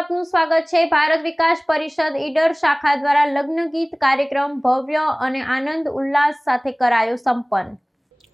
આપનું સ્વાગત છે. ભારત વિકાસ પરિષદ ઈડર શાખા દ્વારા લગ્ન ગીત કાર્યક્રમ ભવ્ય અને આનંદ ઉલ્લાસ સાથે કરાયો સંપન્ન.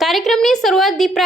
કાર્યક્રમની શરૂઆત દીપ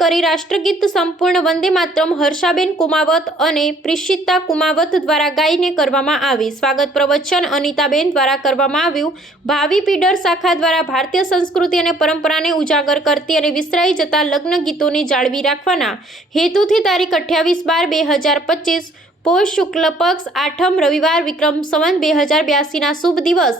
કરી રાષ્ટ્રગીત સંપૂર્ણ વંદે માતરમ હર્ષાબેન કુમાવત અને પ્રિશિતા કુમાવત દ્વારા ગાઈને કરવામાં આવી. સ્વાગત પ્રવચન અનિતાબેન દ્વારા કરવામાં આવ્યું. ભાવિ પીડર શાખા દ્વારા ભારતીય સંસ્કૃતિ અને પરંપરાને ઉજાગર કરતી અને વિસરાઈ જતા લગ્ન ગીતોને જાળવી રાખવાના હેતુથી તારીખ અઠ્યાવીસ બાર બે હજાર પચીસ પોષ શુક્લ પક્ષ આઠમ રવિવાર વિક્રમ સંવત બે હજાર બ્યાસીના શુભ દિવસ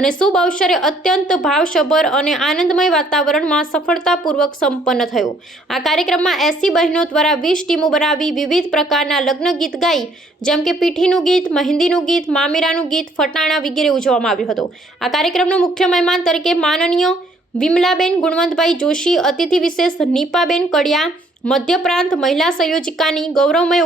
અને શુભ અવસરે અત્યંત ભાવસભર અને આનંદમય વાતાવરણમાં સફળતાપૂર્વક સંપન્ન થયો. આ કાર્યક્રમમાં એસી બહેનો દ્વારા વીસ ટીમો બનાવી વિવિધ પ્રકારના લગ્ન ગીત ગાઈ, જેમ કે પીઠીનું ગીત, મહેંદીનું ગીત, મામેરાનું ગીત, ફટાણા વગેરે ઉજવવામાં આવ્યો હતો. આ કાર્યક્રમનો મુખ્ય મહેમાન તરીકે માનનીય વિમલાબેન ગુણવંતભાઈ જોશી, અતિથિ વિશેષ નીપાબેન કડિયા મધ્ય પ્રાંત મહિલા સંયોજિકાની ગૌરવમય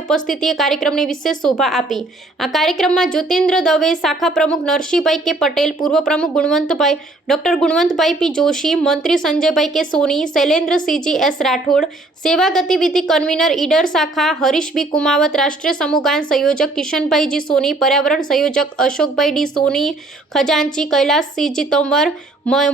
ઉપસ્થિતિએ કાર્યક્રમને વિશેષ શોભા આપી. આ કાર્યક્રમમાં જ્યોતિન્દ્ર દવે, શાખા પ્રમુખ નરસિંહભાઈ કે પટેલ, પૂર્વ પ્રમુખ ગુણવંતભાઈ, ડોક્ટર ગુણવંતભાઈ પી જોશી, મંત્રી સંજયભાઈ કે સોની, શૈલેન્દ્રસિંહજી એસ રાઠોડ, સેવા ગતિવિધિ કન્વીનર ઈડર શાખા, હરીશ બી કુમાવત, રાષ્ટ્રીય સમૂહગાન સંયોજક કિશનભાઈજી સોની, પર્યાવરણ સંયોજક અશોકભાઈ ડી સોની, ખજાનચી કૈલાસસિંહજી તંવર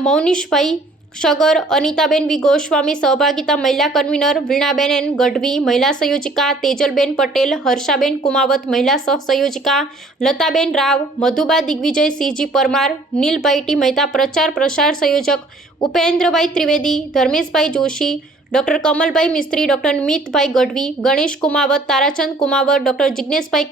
મૌનીશભાઈ સગર, અનિતાબેન વી. ગોસ્વામી સહભાગિતા મહિલા કન્વીનર, વીણાબેન એન. ગઢવી મહિલા સંયોજિકા, તેજલબેન પટેલ, હર્ષાબેન કુમાવત મહિલા સહસંયોજિકા લતાબેન રાવ, મધુબા દિગ્વિજય સિંહજી પરમાર, નીલભાઈ ટી મહેતા, પ્રચાર પ્રસાર સંયોજક, ઉપેન્દ્રભાઈ ત્રિવેદી, ધર્મેશભાઈ જોશી, ડૉક્ટર કમલભાઈ મિસ્ત્રી, ડૉક્ટર મિતભાઈ ગઢવી, ગણેશ કુમાવત, તારાચંદ કુમાવત, ડૉક્ટર જિજ્ઞેશભાઈ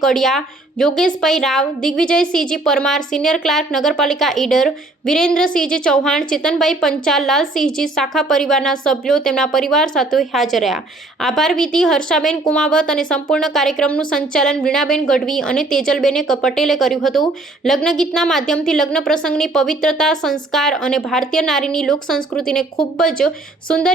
કડિયા યોગેશભાઈ રાવ, દિગ્વિજયસિંહજી પરમાર, સિનિયર ક્લાર્ક, નગરપાલિકા ઈડર, વિરેન્દ્રસિંહજી ચૌહાણ, ચેતનભાઈ પંચાલ, લાલસિંહજી શાખા પરિવારના સભ્યો તેમના પરિવાર સાથે હાજર રહ્યા. આભાર હર્ષાબેન કુમાવત અને સંપૂર્ણ કાર્યક્રમનું સંચાલન વીણાબેન ગઢવી અને તેજલબેને પટેલે કર્યું હતું. લગ્ન ગીતના માધ્યમથી લગ્ન પ્રસંગની પવિત્રતા, સંસ્કાર અને ભારતીય નારીની લોક સંસ્કૃતિને ખૂબ જ સુંદર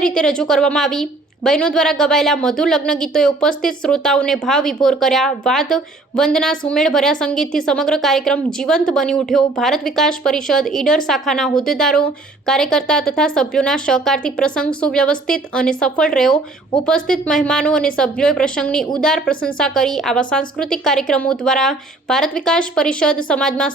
રીતે રજૂ કરવામાં આવી. બહેનો દ્વારા ગવાયેલા મધુર લગ્ન ગીતોએ ઉપસ્થિત શ્રોતાઓને ભાવ વિભોર કર્યા. વાદ, વંદના, સુમેળભર્યા સંગીતથી સમગ્ર કાર્યક્રમ જીવંત બની ઉઠ્યો. ભારત વિકાસ પરિષદ, ઈડર શાખાના હોદ્દેદારો, કાર્યકર્તા તથા સભ્યોના સહકારથી પ્રસંગ સુવ્યવસ્થિત અને સફળ રહ્યો. ઉપસ્થિત મહેમાનો અને સભ્યોએ પ્રસંગની ઉદાર પ્રશંસા કરી. આવા સાંસ્કૃતિક કાર્યક્રમો દ્વારા ભારત વિકાસ પરિષદ સમાજમાં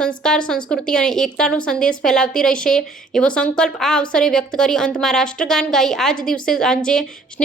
સંસ્કાર, સંસ્કૃતિ અને એકતાનો સંદેશ ફેલાવતી રહેશે. એવો સંકલ્પ આ અવસરે વ્યક્ત કરી અંતમાં રાષ્ટ્રગાન ગાઈ. આ જ દિવસે સાંજે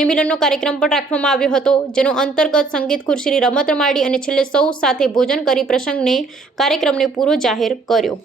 સ્નેહમિલનનો કાર્યક્રમ પણ રાખવામાં આવ્યો હતો, જેનો અંતર્ગત સંગીત ખુરશીની રમત રમાડી અને છેલ્લે સૌ સાથે ભોજન કરી પ્રસંગને કાર્યક્રમને પૂરો જાહેર કર્યો.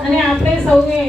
અને આપણે સૌએ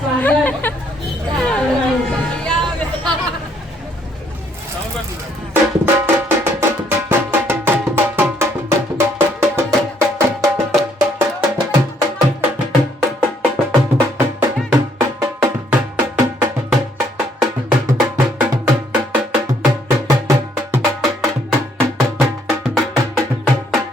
સ્વાગત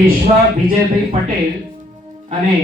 મેશ્વા વિજયભાઈ પટેલ અને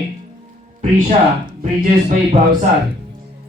પ્રિશા, બ્રિજેશભાઈ ભાવસાર.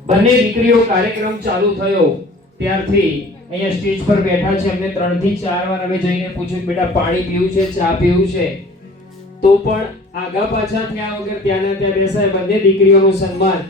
બંને દીકરીઓ કાર્યક્રમ ચાલુ થયો. ત્યારથી અહીંયા સ્ટેજ પર બેઠા છે. અમને ત્રણથી ચાર વાર અમે જઈને પૂછ્યું બેટા પાણી પીવું છે, ચા પીવું છે? તો પણ આગા પાછા થયા વગર ત્યાંના ત્યાં બેસાય બંને દીકરીઓનું સન્માન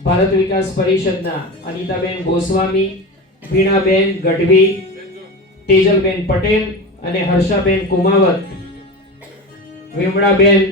ભારત વિકાસ પરિષદના અનિતાબેન ગોસ્વામી, વીણાબેન ગઢવી, તેજલબેન પટેલ અને હર્ષાબેન કુમાવત વિમળાબેન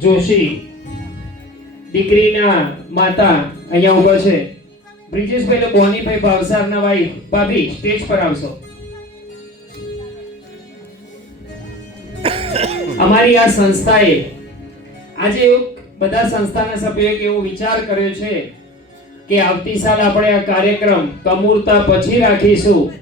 જોશી, દીકરીના માતા અહીંયા ઊભા છે. બ્રિજેશભાઈ ને બોનીભાઈ ભાવસારના વાઈફ ભાભી, સ્ટેજ પર આવશો. અમારી આ સંસ્થાએ આજે બધા સંસ્થાના સભ્યોએ એવો વિચાર કર્યો છે કે આવતી સાલ આપણે આ કાર્યક્રમ કમૂરતા પછી રાખીશું.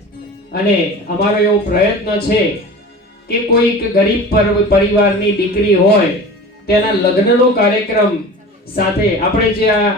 અને અમારો એવો પ્રયત્ન છે કે કોઈક ગરીબ પર- પરિવારની દીકરી હોય, તેના લગ્નનો કાર્યક્રમ સાથે આપણે જે આ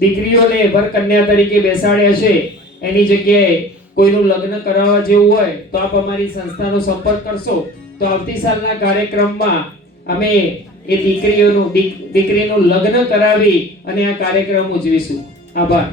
દીકરીઓને વરકન્યા તરીકે બેસાડ્યા છે, એની જગ્યાએ કોઈનું લગ્ન કરાવવા જેવું હોય, તો આપ અમારી સંસ્થાનો સંપર્ક કરશો. તો આવતી સાલના કાર્યક્રમમાં અમે એ દીકરીઓનું દીક- દીકરીનું લગ્ન કરાવી અને આ કાર્યક્રમ ઉજવીશું. આભાર.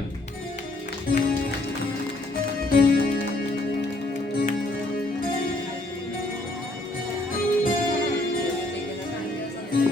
સપનાને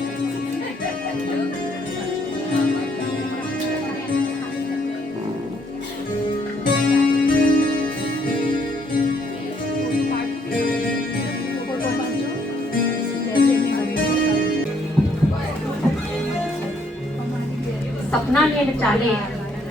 ચાલે,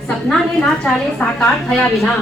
સપનાને ના ચાલે સાકાર થયા વિના,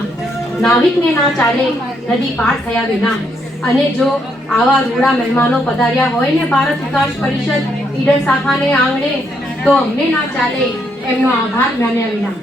નાવિકને ના ચાલે નદી પાર થયા વિના. અને જો આવા રૂડા મહેમાનો પધાર્યા હોય ને ભારત વિકાસ પરિષદ ઈડર શાખાને આંગણે તો અમને ના ચાલે એમનો આભાર માન્યા વિના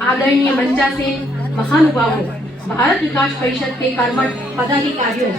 आदरणीय मंचासीन महानुभावों भारत विकास परिषद के कर्मठ पदाधिकारियों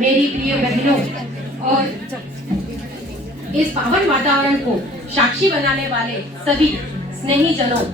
मेरी प्रिय बहनों और इस पावन वातावरण को साक्षी बनाने वाले सभी स्नेही जनों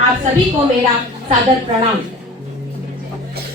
आप सभी को मेरा सादर प्रणाम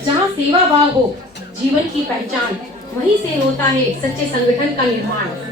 जहाँ सेवा भाव हो जीवन की पहचान वहीं से होता है सच्चे संगठन का निर्माण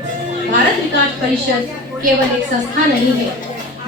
भारत विकास परिषद केवल एक संस्था नहीं है।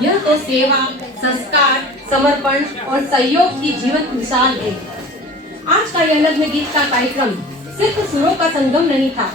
यह तो सेवा, संस्कार, समर्पण और सहयोग की जीवंत मिसाल है। आज का यह लग्न गीत का कार्यक्रम सिर्फ़ सुरों का संगम नहीं था।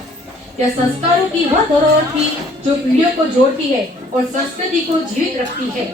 यह संस्कारों की वह धरोहर थी जो पीढ़ियों को जोड़ती है और संस्कृति को जीवित रखती है।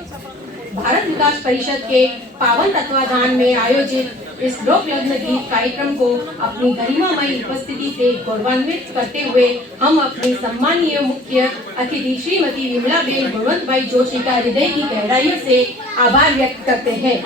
भारत विकास परिषद के पावन तत्वाधान में आयोजित इस लोक लग्न गीत कार्यक्रम को अपनी गरिमामयी उपस्थिति से गौरवान्वित करते हुए हम अपनी सम्मानीय मुख्य अतिथि श्रीमती विमला बेन गुणवंत भाई जोशी का हृदय की गहराइयों से आभार व्यक्त करते हैं,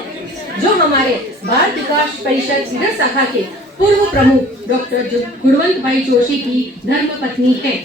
जो हमारे भारत विकास परिषद सीडर शाखा के पूर्व प्रमुख डॉक्टर गुणवंत भाई जोशी की धर्म पत्नी है।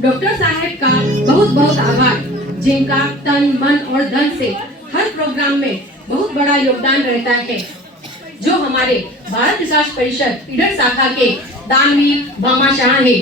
डॉक्टर साहब का बहुत बहुत आभार, जिनका तन, मन और धन से हर प्रोग्राम में बहुत बड़ा योगदान रहता है। जो हमारे भारत विकास परिषद ईडर शाखा के दानवीर भामाशाह है।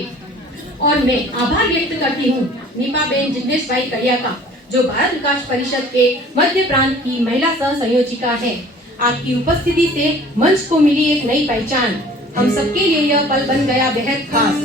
और मैं आभार व्यक्त करती हूँ नीपा बेन जिग्नेश भाई कड़िया का, जो भारत विकास परिषद के मध्य प्रांत की महिला सह संयोजिका है। आपकी उपस्थिति से मंच को मिली एक नई पहचान। हम सबके लिए यह पल बन गया बेहद खास।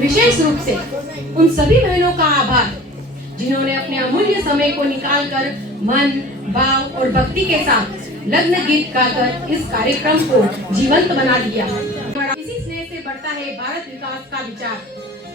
विशेष रूप से उन सभी बहनों का आभार, जिन्होंने अपने अमूल्य समय को निकालकर मन, भाव और भक्ति के साथ लग्न गीत गाकर इस कार्यक्रम को जीवंत बना दिया। इसी स्नेह से बढ़ता है भारत विकास का विचार।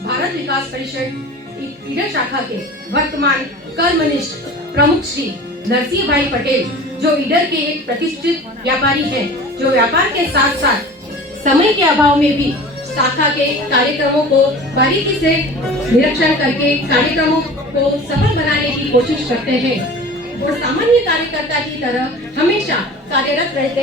भारत विकास परिषद ईडर शाखा के वर्तमान कर्मनिष्ठ प्रमुख श्री नरसिंह भाई पटेल, जो ईडर के एक प्रतिष्ठित व्यापारी हैं, जो व्यापार के साथ साथ समय के अभाव में भी शाखा के कार्यक्रमों को बारीकी से निरीक्षण करके कार्यक्रमों को सफल बनाने की कोशिश करते हैं। और सामान्य कार्यकर्ता की तरह हमेशा कार्यरत रहते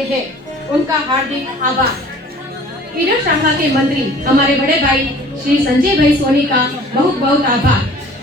हैं। उनका हार्दिक आभार। ईडर शाखा के मंत्री हमारे बड़े भाई श्री संजय भाई सोनी का बहुत बहुत आभार।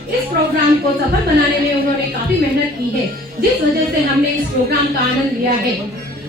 इस प्रोग्राम को सफल बनाने में उन्होंने काफ़ी मेहनत की है, जिस वजह से हमने इस प्रोग्राम का आनंद लिया है।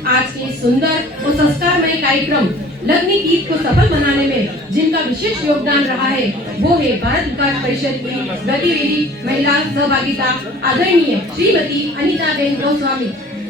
आज के सुंदर और संस्कारमय कार्यक्रम लग्नी गीत को सफल बनाने में जिनका विशेष योगदान रहा है, वो है भारत विकास परिषद की गतिविधि महिला सहभागिता आदरणीय श्रीमती अनिता बेन गोस्वामी।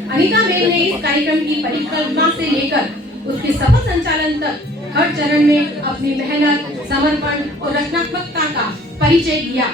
अनिता बेन ने इस कार्यक्रम की परिकल्पना से लेकर उसके सफल संचालन तक हर चरण में अपनी मेहनत, समर्पण और रचनात्मकता का परिचय दिया।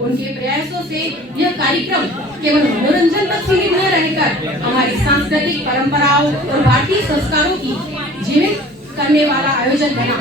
उनके प्रयासों से यह कार्यक्रम केवल मनोरंजन तक सीमित न रहकर हमारी सांस्कृतिक परंपराओं और भारतीय संस्कारों की जीवित करने वाला आयोजन बना।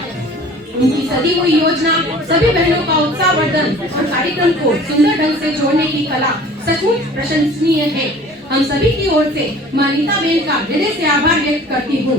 उनकी सदी हुई योजना, सभी बहनों का उत्साह वर्धन और कार्यक्रम को सुंदर ढंग से जोड़ने की कला सचमुच प्रशंसनीय है। हम सभी की ओर से माँ नीता बेन का हृदय से आभार व्यक्त करती हूँ।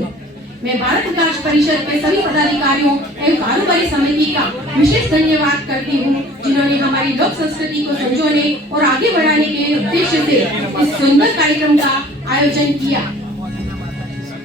मैं भारत विकास परिषद के सभी पदाधिकारियों एवं कारोबारी समिति का विशेष धन्यवाद करती हूँ, जिन्होंने हमारी लोक संस्कृति को संजोने और आगे बढ़ाने के उद्देश्य से इस सुंदर कार्यक्रम का आयोजन किया।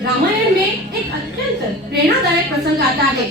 रामायण में एक अत्यंत प्रेरणादायक प्रसंग आता है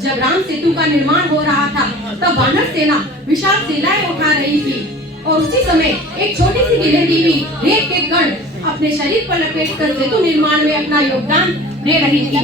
जब राम सेतु का निर्माण हो रहा था, तब वानर सेना विशाल सेनाएँ उठा रही थी। और उसी समय एक छोटी सी गिलहरी भी रेत के कण, अपने शरीर पर लपेट कर सेतु निर्माण में अपना योगदान दे रही थी।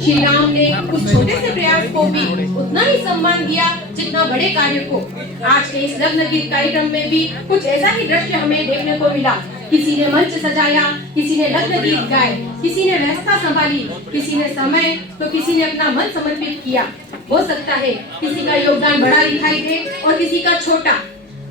श्री राम ने उस छोटे से प्रयास को भी उतना ही सम्मान दिया जितना बड़े कार्य को। आज के इस लग्न गीत कार्यक्रम में भी कुछ ऐसा ही दृश्य हमें देखने को मिला। किसी ने मंच सजाया किसी ने लग्न गीत गाए किसी ने व्यवस्था संभाली किसी ने समय तो किसी ने अपना मन समर्पित किया। हो सकता है किसी का योगदान बड़ा दिखाई दे और किसी का छोटा।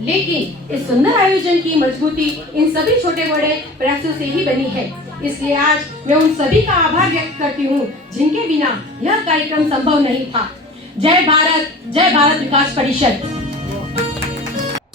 लेकिन इस सुंदर आयोजन की मजबूती इन सभी छोटे बड़े प्रयासों से ही बनी है। इसलिए आज मैं उन सभी का आभार व्यक्त करती हूँ जिनके बिना यह कार्यक्रम संभव नहीं था। जय भारत जय भारत विकास परिषद।